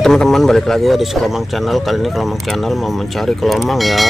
teman-teman balik lagi ya di Kelomang Channel. Kali ini Kelomang Channel mau mencari kelomang ya.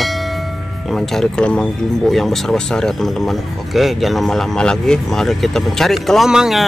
Yang mencari kelomang jumbo yang besar-besar ya teman-teman. Oke jangan lama-lama lagi. Mari kita mencari kelomangnya.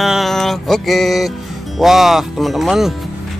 Oke. Wah teman-teman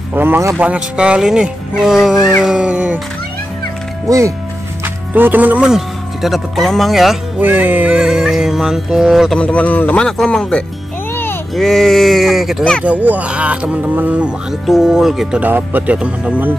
kelomangnya banyak sekali nih. Wih. Wih. Tuh teman-teman kita dapat kelomang ya. Wih mantul teman-teman. Mana kelomang deh Wih, kita lihat ya. Wah, teman-teman mantul kita dapat ya teman-teman.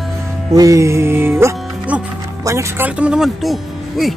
Wih, wah, no, banyak sekali teman-teman. Tuh, wih,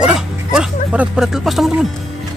waduh, waduh, berat berat lepas teman-teman.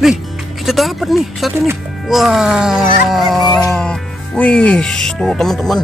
Wih, kita dapat nih satu nih. Wah, wih, tuh teman-teman,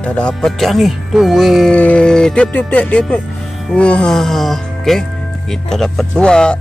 kita dapat ya nih. Tuh, wih, tiap tiap tiap tiap. Wah, oke, kita dapat dua.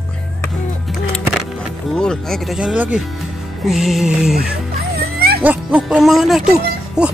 Mantul, ayo kita cari lagi. Wih. Wah, loh kelomang ada tuh. Wah.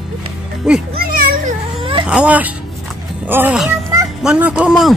Wih. Awas. Wah. Mana kelomang?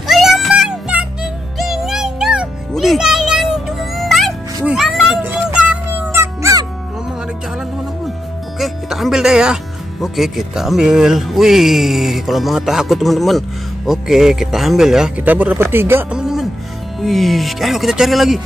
Teman-teman. Oke, kita ambil deh ya. Oke, kita ambil. Wih, kelomang takut teman-teman. Oke, kita ambil ya. Kita berdapat tiga teman-teman. Wih, ayo kita cari lagi.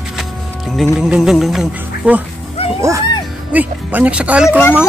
Ding ding ding ding ding. ding. Wah, Wah, wih banyak sekali kelomang.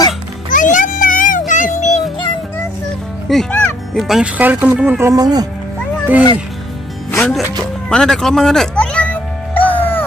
Wih, wih banyak sekali teman-teman kelomangnya. Wih, mana dek? Mana dek kelomang dek?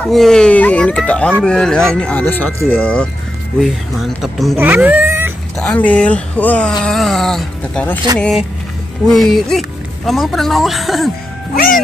Wih, ini kita ambil ya. Ini ada satu ya. Wih, mantap teman-teman. Kita ambil. Wah, kita taruh sini. Wih, wih, kelomang pernah nongol. Wih,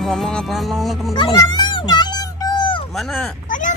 kelomang pernah nongol teman-teman. Mana?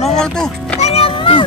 nongol tuh. Tuh.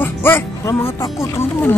Wah, wah, kelomang takut teman-teman.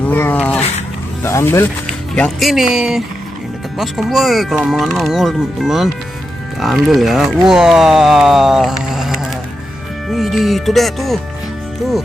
Wah, kita ambil yang ini. Ini dekat baskom, boy. Kelomang nongol teman-teman. Kita ambil ya. Wah. Wih, tuh deh tuh. Tuh.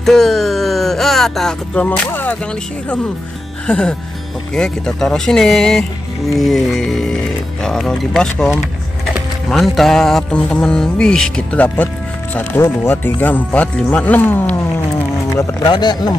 Tuh, ah takut sama wah jangan disiram. Oke, kita taruh sini. Wih, taruh di baskom. Mantap, teman-teman. Wih, kita dapat 1 2 3 4 5 6. Dapat berapa deh? 6.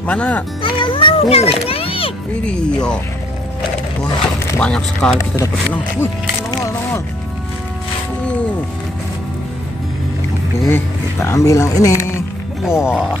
Mana? Tuh. Video. Wah, banyak sekali kita dapat 6. Wih, nongol, nongol. Uh. Oke, kita ambil yang ini. Wah,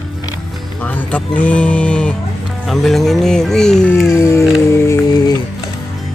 mantap nih. Ambil yang ini. Wih.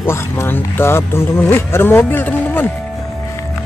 Wah, mantap, teman-teman. Wih, ada mobil, teman-teman.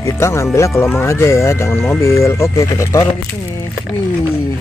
Kita ngambilnya kelomang aja ya, jangan mobil. Oke, kita taruh di sini. Wih.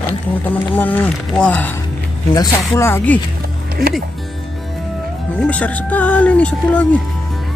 Mantul, teman-teman. Wah, tinggal satu lagi. Ini ini besar sekali nih satu lagi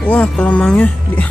wah kelomangnya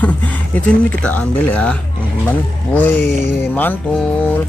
itu ini kita ambil ya teman-teman woi mantul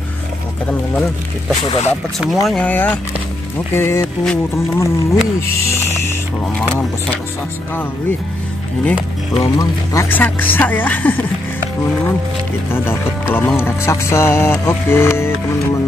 oke teman-teman kita sudah dapat semuanya ya oke tuh teman-teman. Wish kelomang besar-besar sekali. Ini kelomang raksasa ya. Teman-teman kita dapat kelomang raksasa. Oke teman-teman.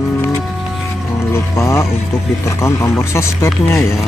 Jangan lupa untuk ditekan tombol subscribe nya ya.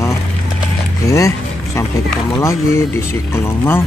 Oke sampai ketemu lagi di si kelomang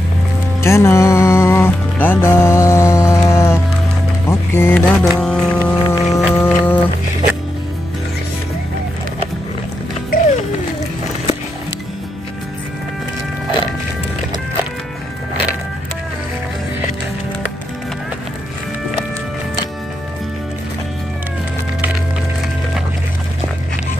channel. Dadah. Oke dadah